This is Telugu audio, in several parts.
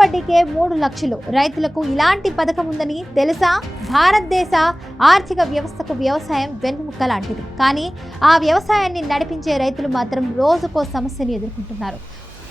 వడ్డీకే మూడు లక్షలు. రైతులకు ఇలాంటి పథకం ఉందని తెలుసా? భారతదేశ ఆర్థిక వ్యవస్థకు వ్యవసాయం వెన్నుముక్క లాంటిది. కానీ ఆ వ్యవసాయాన్ని నడిపించే రైతులు మాత్రం రోజుకో సమస్యను ఎదుర్కొంటున్నారు.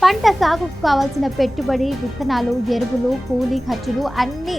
పంట సాగుకు కావాల్సిన పెట్టుబడి విత్తనాలు ఎరువులు కూలీ ఖర్చులు అన్నీ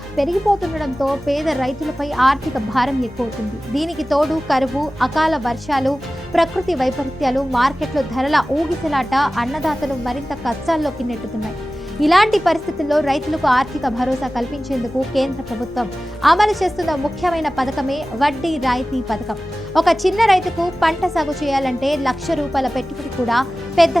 పెరిగిపోతుండడంతో పేద రైతులపై ఆర్థిక భారం ఎక్కువవుతుంది. దీనికి తోడు కరువు అకాల వర్షాలు ప్రకృతి వైపరీత్యాలు మార్కెట్లో ధరల ఊగిసలాట అన్నదాతలు మరింత కష్టాల్లోకి నెట్టుతున్నాయి. ఇలాంటి పరిస్థితుల్లో రైతులకు ఆర్థిక భరోసా కల్పించేందుకు కేంద్ర ప్రభుత్వం అమలు చేస్తున్న ముఖ్యమైన పథకమే వడ్డీ రాయితీ పథకం. ఒక చిన్న రైతుకు పంట సాగు చేయాలంటే లక్ష రూపాయల పెట్టుబడి కూడా పెద్ద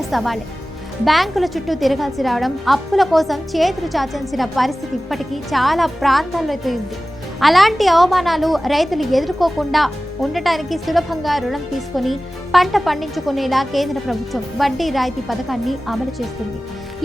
సవాలే. బ్యాంకుల చుట్టూ తిరగాల్సి రావడం అప్పుల కోసం చేతులు చాచాల్సిన పరిస్థితి ఇప్పటికీ చాలా ప్రాంతాల్లో అయితే ఉంది. అలాంటి అవమానాలు రైతులు ఎదుర్కోకుండా ఉండటానికి సులభంగా రుణం తీసుకొని పంట పండించుకునేలా కేంద్ర ప్రభుత్వం వడ్డీ రాయితీ పథకాన్ని అమలు చేస్తుంది.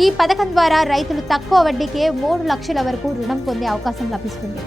ఈ పథకం ద్వారా రైతులు తక్కువ వడ్డీకే మూడు లక్షల వరకు రుణం పొందే అవకాశం లభిస్తుంది.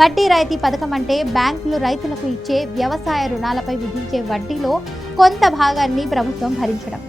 వడ్డీ రాయితీ పథకం అంటే బ్యాంకులు రైతులకు ఇచ్చే వ్యవసాయ రుణాలపై విధించే వడ్డీలో కొంత భాగాన్ని ప్రభుత్వం భరించడం.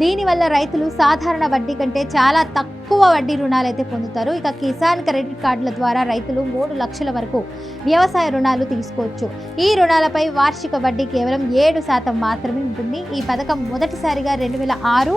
దీనివల్ల రైతులు సాధారణ వడ్డీ కంటే చాలా తక్కువ వడ్డీ రుణాలు అయితే పొందుతారు. ఇక కిసాన్ క్రెడిట్ కార్డుల ద్వారా రైతులు మూడు లక్షల వరకు వ్యవసాయ రుణాలు తీసుకోవచ్చు. ఈ రుణాలపై వార్షిక వడ్డీ కేవలం ఏడు శాతం మాత్రమే ఉంటుంది. ఈ పథకం మొదటిసారిగా రెండు వేల ఆరు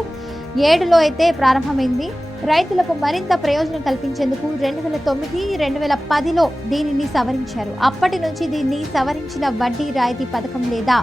ఏడులో అయితే ప్రారంభమైంది. రైతులకు మరింత ప్రయోజనం కల్పించేందుకు రెండు వేల తొమ్మిది రెండు వేల పదిలో దీనిని సవరించారు. అప్పటి నుంచి దీన్ని సవరించిన వడ్డీ రాయితీ పథకం లేదా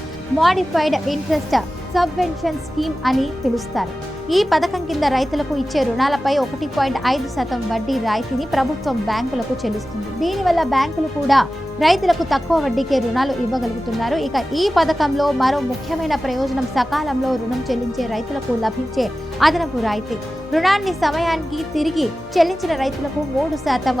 మాడిఫైడ్ ఇంట్రెస్ట్ సబ్వెన్షన్ స్కీమ్ అని పిలుస్తారు. ఈ పథకం కింద రైతులకు ఇచ్చే రుణాలపై ఒకటి పాయింట్ ఐదు శాతం వడ్డీ రాయితీని ప్రభుత్వం బ్యాంకులకు చెల్లిస్తుంది. దీనివల్ల బ్యాంకులు కూడా రైతులకు తక్కువ వడ్డీకే రుణాలు ఇవ్వగలుగుతున్నారు. ఇక ఈ పథకంలో మరో ముఖ్యమైన ప్రయోజనం సకాలంలో రుణం చెల్లించే రైతులకు లభించే అదనపు రాయితీ. రుణాన్ని సమయానికి తిరిగి చెల్లించిన రైతులకు మూడు శాతం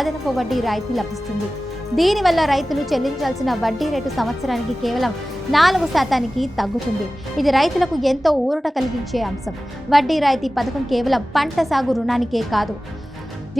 అదనపు వడ్డీ రాయితీ లభిస్తుంది. దీనివల్ల రైతులు చెల్లించాల్సిన వడ్డీ రేటు సంవత్సరానికి కేవలం నాలుగు శాతానికి తగ్గుతుంది. ఇది రైతులకు ఎంతో ఊరట కలిగించే అంశం. వడ్డీ రాయితీ పథకం కేవలం పంట సాగు రుణానికే కాదు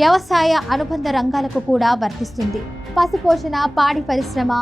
వ్యవసాయ అనుబంధ రంగాలకు కూడా వర్తిస్తుంది. పశుపోషణ పాడి పరిశ్రమ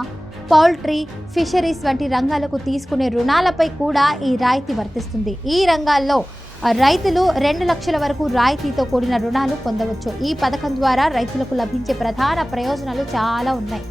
పౌల్ట్రీ ఫిషరీస్ వంటి రంగాలకు తీసుకునే రుణాలపై కూడా ఈ రాయితీ వర్తిస్తుంది. ఈ రంగాల్లో రైతులు రెండు లక్షల వరకు రాయితీతో కూడిన రుణాలు పొందవచ్చు. ఈ పథకం ద్వారా రైతులకు లభించే ప్రధాన ప్రయోజనాలు చాలా ఉన్నాయి.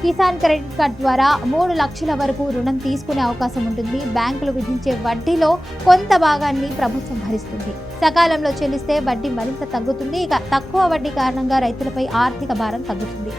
కిసాన్ క్రెడిట్ కార్డ్ ద్వారా మూడు లక్షల వరకు రుణం తీసుకునే అవకాశం ఉంటుంది. బ్యాంకులు విధించే వడ్డీలో కొంత భాగాన్ని ప్రభుత్వం భరిస్తుంది. సకాలంలో చెల్లిస్తే వడ్డీ మరింత తగ్గుతుంది. ఇక తక్కువ వడ్డీ కారణంగా రైతులపై ఆర్థిక భారం తగ్గుతుంది.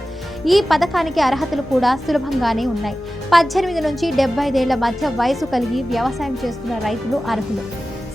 ఈ పథకానికి అర్హతలు కూడా సులభంగానే ఉన్నాయి. పద్దెనిమిది నుంచి డెబ్బై ఐదేళ్ళ మధ్య వయసు కలిగి వ్యవసాయం చేస్తున్న రైతులు అర్హులు.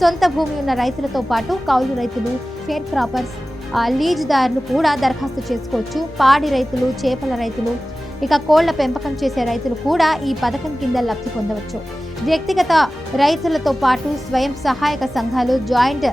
సొంత భూమి ఉన్న రైతులతో పాటు కౌలు రైతులు షేర్ క్రాపర్స్ ఆ, లీజుదారులు కూడా దరఖాస్తు చేసుకోవచ్చు. పాడి రైతులు చేపల రైతులు ఇక కోళ్ళ పెంపకం చేసే రైతులు కూడా ఈ పథకం కింద లబ్ధి పొందవచ్చు. వ్యక్తిగత రైతులతో పాటు స్వయం సహాయక సంఘాలు జాయింట్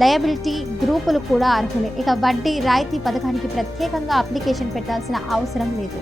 లయబిలిటీ గ్రూపులు కూడా అర్హులే. ఇక వడ్డీ రాయితీ పథకానికి ప్రత్యేకంగా అప్లికేషన్ పెట్టాల్సిన అవసరం లేదు.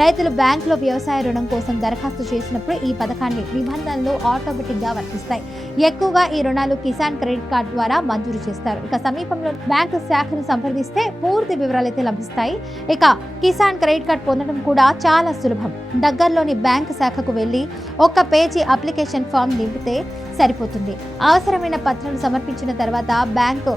రైతులు బ్యాంకులో వ్యవసాయ రుణం కోసం దరఖాస్తు చేసినప్పుడు ఈ పథకాన్ని నిబంధనలు ఆటోమేటిక్గా వర్తిస్తాయి. ఎక్కువగా ఈ రుణాలు కిసాన్ క్రెడిట్ కార్డ్ ద్వారా మంజూరు చేస్తారు. ఇక సమీపంలో బ్యాంకు శాఖను సంప్రదిస్తే పూర్తి వివరాలు అయితే లభిస్తాయి. ఇక కిసాన్ క్రెడిట్ కార్డ్ పొందడం కూడా చాలా సులభం. దగ్గరలోని బ్యాంకు శాఖకు వెళ్ళి ఒక్క పేజీ అప్లికేషన్ ఫామ్ నింపితే సరిపోతుంది. అవసరమైన పత్రాలు సమర్పించిన తర్వాత బ్యాంకు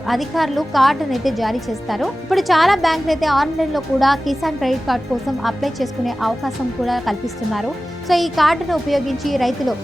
అధికారులు కార్డును అయితే జారీ చేస్తారు. ఇప్పుడు చాలా బ్యాంకులు అయితే ఆన్లైన్లో కూడా కిసాన్ క్రెడిట్ కార్డ్ కోసం అప్లై చేసుకునే అవకాశం కూడా కల్పిస్తున్నారు. సో ఈ కార్డును ఉపయోగించి రైతులు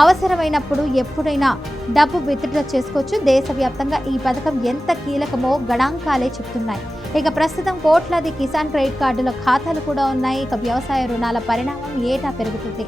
అవసరమైనప్పుడు ఎప్పుడైనా డబ్బు విత్డ్రా చేసుకోవచ్చు. దేశవ్యాప్తంగా ఈ పథకం ఎంత కీలకమో గణాంకాలే చెప్తున్నాయి. ఇక ప్రస్తుతం కోట్లాది కిసాన్ క్రెడిట్ కార్డుల ఖాతాలు కూడా ఉన్నాయి. ఇక వ్యవసాయ రుణాల పరిణామం ఏటా పెరుగుతుంది.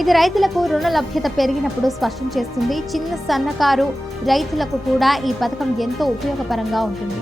ఇది రైతులకు రుణ లభ్యత పెరిగినప్పుడు స్పష్టం చేస్తుంది. చిన్న సన్నకారు రైతులకు కూడా ఈ పథకం ఎంతో ఉపయోగపరంగా ఉంటుంది.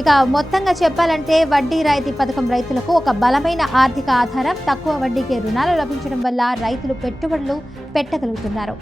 ఇక మొత్తంగా చెప్పాలంటే వడ్డీ రాయితీ పథకం రైతులకు ఒక బలమైన ఆర్థిక ఆధారం. తక్కువ వడ్డీకే రుణాలు లభించడం వల్ల రైతులు పెట్టుబడులు పెట్టగలుగుతున్నారు.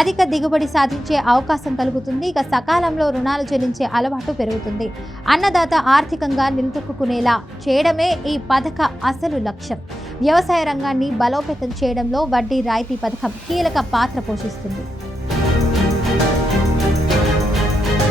అధిక దిగుబడి సాధించే అవకాశం కలుగుతుంది. ఇక సకాలంలో రుణాలు చెల్లించే అలవాటు పెరుగుతుంది. అన్నదాత ఆర్థికంగా నిలదొక్కునేలా చేయడమే ఈ పథక అసలు లక్ష్యం. వ్యవసాయ రంగాన్ని బలోపేతం చేయడంలో వడ్డీ రాయితీ పథకం కీలక పాత్ర పోషిస్తుంది.